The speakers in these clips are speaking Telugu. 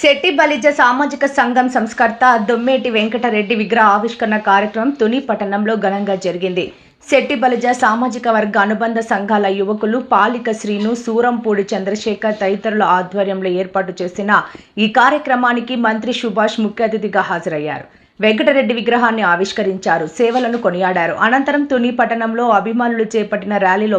శెట్టి బలిజ సామాజిక సంఘం సంస్కర్త దొమ్మేటి వెంకటరెడ్డి విగ్రహ ఆవిష్కరణ కార్యక్రమం తుని పట్టణంలో ఘనంగా జరిగింది. శెట్టి బలిజ సామాజిక వర్గ అనుబంధ సంఘాల యువకులు పాలిక శ్రీను సూరంపూడి చంద్రశేఖర్ తదితరుల ఆధ్వర్యంలో ఏర్పాటు చేసిన ఈ కార్యక్రమానికి మంత్రి సుభాష్ ముఖ్య అతిథిగా హాజరయ్యారు. వెంకటరెడ్డి విగ్రహాన్ని ఆవిష్కరించారు. సేవలను కొనియాడారు. అనంతరం తుని పట్టణంలో అభిమానులు చేపట్టిన ర్యాలీలో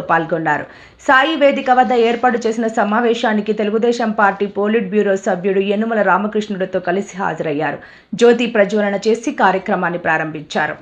పాల్గొన్నారు. సాయి వేదిక వద్ద ఏర్పాటు చేసిన సమావేశానికి తెలుగుదేశం పార్టీ పోలిట్ బ్యూరో సభ్యుడు యనుమల రామకృష్ణుడితో కలిసి హాజరయ్యారు. జ్యోతి ప్రజ్వలన చేసి కార్యక్రమాన్ని ప్రారంభించారు.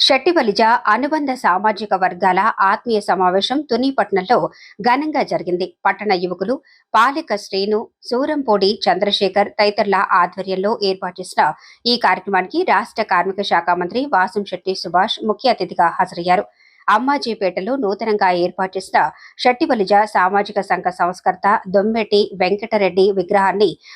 షట్టిబలిజ అనుబంధ సామాజిక వర్గాల ఆత్మీయ సమావేశం తునిపట్నంలో ఘనంగా జరిగింది. పట్టణ యువకులు పాలిక శ్రీను సూరంపూడి చంద్రశేఖర్ తదితరుల ఆధ్వర్యంలో ఏర్పాటు చేసిన ఈ కార్యక్రమానికి రాష్ట్ర కార్మిక శాఖ మంత్రి వాసం శెట్టి సుభాష్ ముఖ్య అతిథిగా హాజరయ్యారు. అమ్మాజీపేటలో నూతనంగా ఏర్పాటు చేసిన షట్టిబలిజ సామాజిక సంఘ సంస్కర్త దొమ్మెటి వెంకటరెడ్డి విగ్రహాన్ని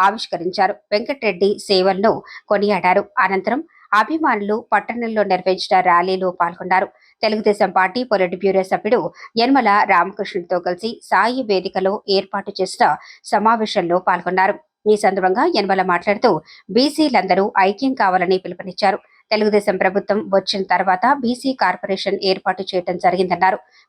ఆవిష్కరించారు. వెంకటరెడ్డి సేవలను కొనియాడారు. అనంతరం అభిమానులు పట్టణంలో నిర్వహించిన ర్యాలీలో పాల్గొన్నారు. తెలుగుదేశం పార్టీ పొలిట్ బ్యూరో సభ్యుడు యనమల రామకృష్ణుడితో కలిసి సాయి వేదికలో ఏర్పాటు చేసిన సమావేశంలో పాల్గొన్నారు. ఈ సందర్భంగా యనమల మాట్లాడుతూ బీసీలందరూ ఐక్యం కావాలని పిలుపునిచ్చారు. తెలుగుదేశం ప్రభుత్వం వచ్చిన తర్వాత బీసీ కార్పొరేషన్ ఏర్పాటు చేయడం జరిగిందన్నారు.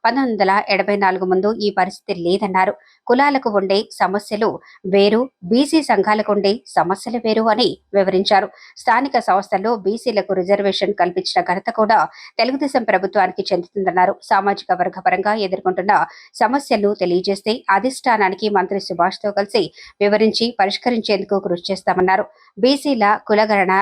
పంతొమ్మిది వందల ఎనభై నాలుగు ముందు ఈ పరిస్థితి లేదన్నారు. కులాలకు ఉండే సమస్యలు వేరు బీసీ సంఘాలకు ఉండే సమస్యలు వేరు అని వివరించారు. స్థానిక సంస్థల్లో బీసీలకు రిజర్వేషన్ కల్పించిన ఘనత కూడా తెలుగుదేశం ప్రభుత్వానికి చెందుతుందన్నారు. సామాజిక వర్గ పరంగా ఎదుర్కొంటున్న సమస్యలు తెలియజేస్తే అధిష్టానానికి మంత్రి సుభాష్తో కలిసి వివరించి పరిష్కరించేందుకు కృషి చేస్తామన్నారు. బీసీల కులగణన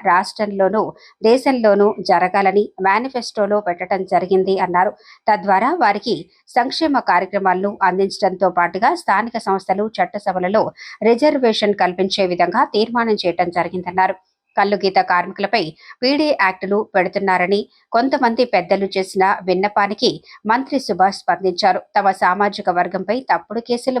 రాష్ట్రంలోనూ దేశ దేశంలోనూ జరగాలని మేనిఫెస్టోలో పెట్టడం జరిగింది అన్నారు. తద్వారా వారికి సంక్షేమ కార్యక్రమాలను అందించడంతో పాటుగా స్థానిక సంస్థలు చట్టసభలలో రిజర్వేషన్ కల్పించే విధంగా తీర్మానం చేయడం జరిగిందన్నారు. కల్లుగీత కార్మికులపై పీడీ యాక్టులు పెడుతున్నారని కొంతమంది పెద్దలు చేసిన విన్నపానికి మంత్రి సుభాష్ స్పందించారు. తమ సామాజిక వర్గంపై తప్పుడు కేసులు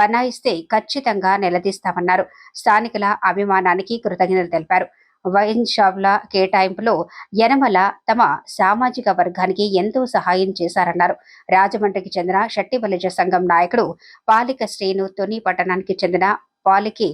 బనాయిస్తే ఖచ్చితంగా నిలదీస్తామన్నారు. స్థానికుల అభిమానానికి కృతజ్ఞతలు తెలిపారు. వైన్ షాప్ల కేటాయింపులో యనమల తమ సామాజిక వర్గానికి ఎంతో సహాయం చేశారన్నారు. రాజమండ్రికి చెందిన షట్టి బలిజ సంఘం నాయకుడు పాలిక శ్రీను తొని పట్టణానికి చెందిన Paliki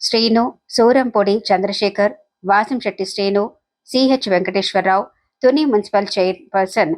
Srinu Surampodi Chandrasekhar Vasamsetti Srinu CH Venkateswara Rao Tuni municipal chairperson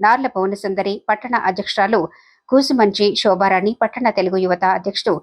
Narla Bhuvanasundari పట్టణ అధ్యక్షురాలు కూసుమంచి శోభారాణి పట్టణ తెలుగు యువత అధ్యక్షుడు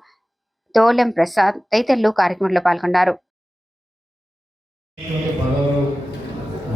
తోలెం ప్రసాద్ తదితరులు కార్యక్రమంలో పాల్గొన్నారు.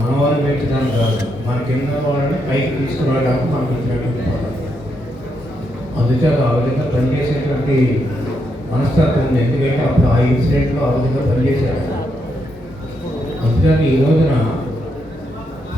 మనవారు పెంచడానికి కాదు. మన కింద వాళ్ళని పైకి తీసుకురావడానికి మనకు వచ్చినటువంటి పదవి అందుచేత ఆ విధంగా పనిచేసేటువంటి మనస్తత్వం ఉంది ఎందుకంటే అప్పుడు ఆ ఇన్సిడెంట్లో ఆ విధంగా పనిచేశారు అందుచేత ఈ రోజున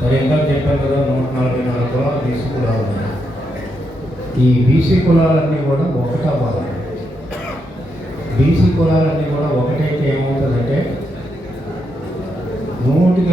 సరే ఇందాక చెప్పాను కదా నూట నలభై నాలుగు కులాలు బీసీ కులాలు ఉన్నాయి. ఈ బీసీ కులాలన్నీ కూడా ఒకటవ్వాలి. బీసీ కులాలన్నీ కూడా ఒకటైతే ఏమో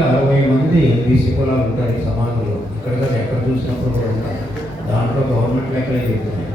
అరవై మంది బీసీ కులాలు ఉంటారు ఈ సమాజంలో. ఇక్కడ కదా ఎక్కడ చూసినప్పుడు కూడా ఉంటారు. దాంట్లో గవర్నమెంట్ లెక్కలే చెప్తున్నాయి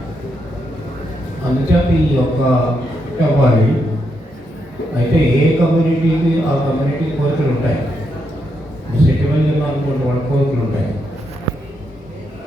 అందుచేత ఈ యొక్క అవ్వాలి అయితే ఏ కమ్యూనిటీకి ఆ కమ్యూనిటీ కోరికలు ఉంటాయి? సెటిల్మెంట్ అనుకుంటే వాళ్ళ కోరికలు ఉంటాయి.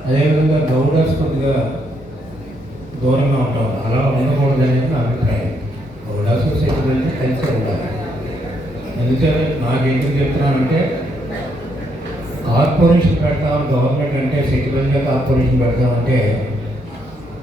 అదేవిధంగా గౌడర్స్ కొద్దిగా దూరంగా ఉంటారు. అలా ఉండకూడదు అనేది నా అభిప్రాయం. గౌడర్స్ సెటిల్మెంట్ కలిసి ఉండాలి. ఎందుకంటే నాకు ఎందుకు చెప్తున్నానంటే కార్పొరేషన్ పెడతాం గవర్నమెంట్ అంటే సిటీలో కార్పొరేషన్ పెడతామంటే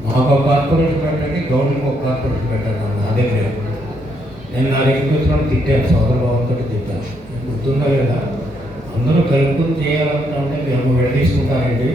మాకు ఒక కార్పొరేషన్ పెట్టండి గవర్నమెంట్ ఒక కార్పొరేషన్ పెట్టండి అదే లేదు నేను నా దగ్గరికి తిట్టాను సోదర భావంతో తిట్టాను. గుర్తుందా లేదా? అందరూ కలుపుకుని చేయాలనుకుంటే మేము విడదీసుకుంటారండి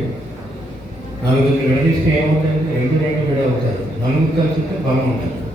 నలుగురిని విడదీస్తే ఏమవుతుంది రెండు రెండు విడవుతాయి నలుగురు కలిసి ఉంటే బలం ఉంటుంది.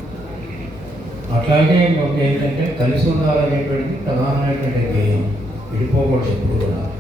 అట్లాగే ఇంకొక ఏంటంటే కలిసి ఉండాలనేటువంటిది ప్రధానమైనటువంటి ధ్యేయం విడిపోకూడదు ఎప్పుడు కూడా.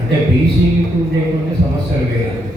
అంటే బీసీకి ఉండేటువంటి సమస్యలు వేరు.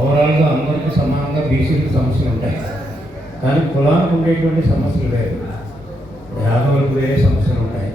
ఓవరాల్గా అందరికీ సమానంగా బీసీలకు సమస్యలు ఉంటాయి. కానీ కులానికి ఉండేటువంటి సమస్యలు వేరు. యాదవులకు వేరే సమస్యలు ఉంటాయి.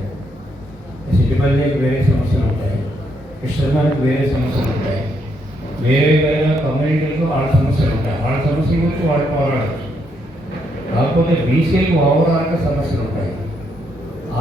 సిటిపల్లికి వేరే సమస్యలు ఉంటాయి. కృష్ణమానికి వేరే సమస్యలు ఉంటాయి. వేరే వేరే కమ్యూనిటీలకు వాళ్ళ సమస్యలు ఉంటాయి. వాళ్ళ సమస్యలు గురించి వాళ్ళు పోరాడచ్చు కాకపోతే బీసీలకు ఓవరాల్గా సమస్యలు ఉంటాయి.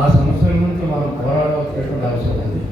ఆ సమస్యల గురించి మనం పోరాడవలసినటువంటి అవసరం ఉంది.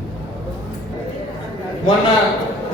మొన్న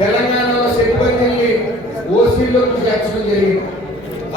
తెలంగాణలో సిబ్బందిని ఓసీలోకి చేర్చడం జరిగింది.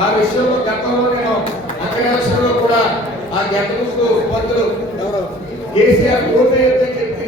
ఆ విషయంలో గతంలో నేను అక్కడ కూడా ఆ గంట ముందు పంతులు కేసీఆర్ ఓటు వేయొద్దని చెప్పి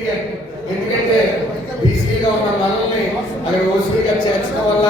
ఎందుకంటే బీసీగా ఉన్న మనల్ని అక్కడ ఓసీగా చేర్చడం వల్ల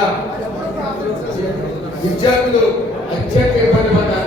విద్యార్థులు అత్యంత ఇబ్బంది పడ్డారు.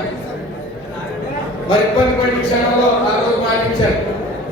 మరి ఇబ్బంది పడిన క్షణంలో ఆ రోజు మాటించారు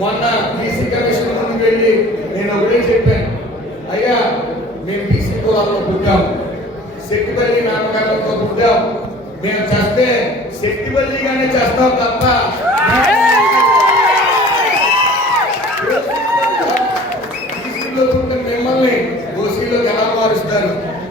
మొన్న బీసీ కమిషన్ ముందుకు వెళ్ళి నేను ఒకటే చెప్పాను. అయ్యా మేము బీసీ కులాల్లో పుట్టాం. శక్తిపల్లి నామకారంతో పుట్టాం. మేము చేస్తే శక్తిపల్లిగానే చేస్తాం తప్ప మిమ్మల్ని ఓసీలోకి ఎలా మారుస్తారు.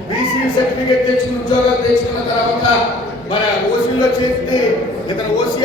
బీసీ సర్టిఫికేట్ తెచ్చుకుని ఉద్యోగాలు తెచ్చుకున్న తర్వాత మన ఓసీలో చేస్తే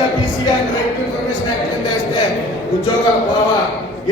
ఇతను ఓసీఆ బీసీఆ అని ఇన్ఫర్మేషన్ యాక్ట్ కింద వేస్తే ఉద్యోగాలు పోవా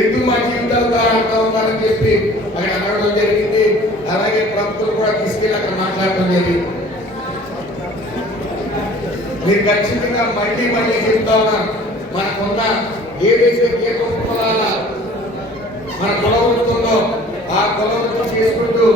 ఎందుకు మా జీవితాలు దారంగా ఉన్నారని చెప్పి ఆయన అనడం జరిగింది. అలాగే ప్రభుత్వం కూడా తీసుకెళ్ళి అక్కడ మాట్లాడటం జరిగింది. మీరు ఖచ్చితంగా మళ్ళీ మళ్ళీ చెప్తా ఉన్నాను మనకున్న ఏదైతే ఏ కులాల మన కులవృత్తుందో ఆ కులవృత్తి చేసుకుంటూ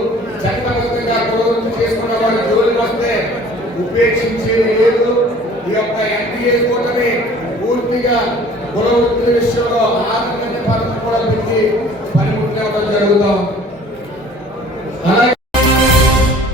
చట్టబద్ధంగా కులవృత్తి చేసుకున్న వాళ్ళ జోలికి వస్తే ఉపేక్షించేది లేదు. ఈ యొక్క ఎన్డీఏ కూటమి పూర్తిగా కులవృత్తి విషయంలో ఆర్థిక పథకం కూడా పెట్టి పనిముట్టడం జరుగుతాం అలాగే